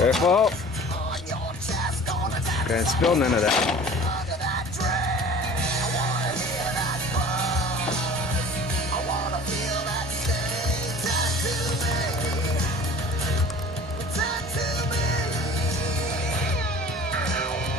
Careful. Can't spill none of that.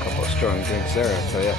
Couple strong drinks there, I'll tell you.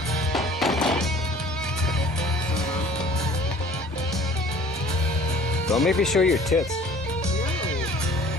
Don't make me show your tits.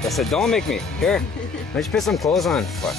I said, don't make me. Here, let's put some clothes on. Fuck.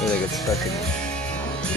Really good fucking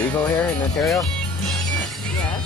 legal here in Ontario. Yes.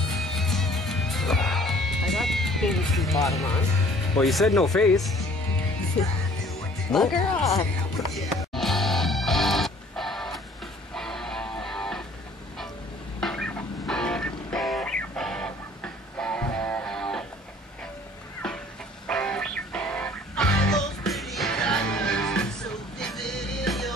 I got baby suit bottom on. Well, you said no face. Bugger off.